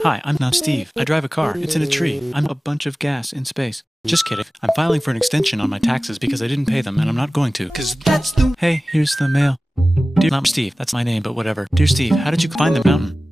Hi, I'm not Steve. I drive a car. It's in a tree. I'm a bunch of gas in space. Just kidding. I'm filing for an extension on my taxes because I didn't pay them and I'm not going to. Cause that's the. Hey, here's the mail. Dear not Steve, that's my name, but whatever. Dear Steve, how did you find the mountain?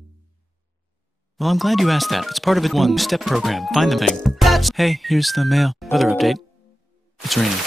Well, I'm glad you asked that. It's part of a one step program. Find the thing. That's- Hey, here's the mail. Weather update. It's raining.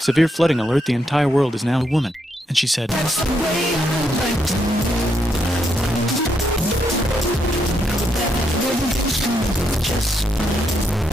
Severe flooding alert. The entire world is now a woman. And she said, Just